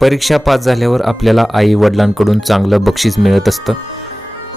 परीक्षा पास झाल्यावर आपल्याला आई वडिलांकडून चांगलं बक्षीस मिळत असतं.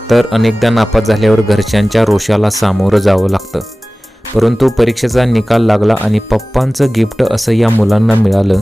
तर अनेकदा नापास झाल्यावर घरच्यांच्या रोषाला सामोरं जावं लागतं. परंतु परीक्षेचा निकाल लागला आणि पप्पांचं गिफ्ट असं या मुलांना मिळालं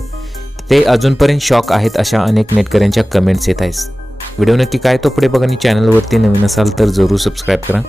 ते अजूनपर्यंत शॉक आहेत अशा अनेक नेटकऱ्यांच्या कमेंट्स येत आहेत. व्हिडिओ नक्की काय तो पुढे बघा आणि चॅनलवरती नवीन असाल तर जरूर सबस्क्राईब करा.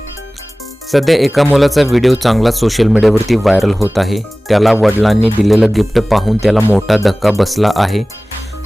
सध्या एका मुलाचा व्हिडिओ चांगला सोशल मीडियावरती व्हायरल होत आहे. त्याला वडिलांनी दिलेलं गिफ्ट पाहून त्याला मोठा धक्का बसला आहे.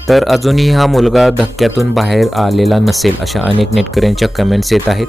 तर अजूनही हा मुलगा धक्क्यातून बाहेर आलेला नसेल अशा अनेक नेटकऱ्यांच्या कमेंट्स येत आहेत.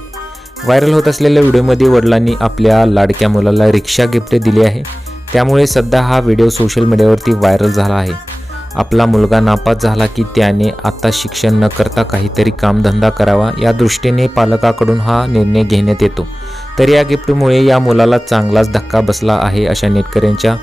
व्हायरल होत असलेल्या व्हिडिओमध्ये वडिलांनी आपल्या लाडक्या मुलाला रिक्षा गिफ्ट दिली आहे. त्यामुळे सध्या हा व्हिडिओ सोशल मीडियावरती व्हायरल झाला आहे. आपला मुलगा नापास झाला की त्याने आता शिक्षण न करता काहीतरी कामधंदा करावा या दृष्टीने पालकाकडून हा निर्णय घेण्यात येतो. तर या गिफ्टमुळे या मुलाला चांगलाच धक्का बसला आहे अशा नेटकऱ्यांच्या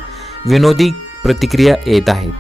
विनोदी प्रतिक्रिया येत आहेत.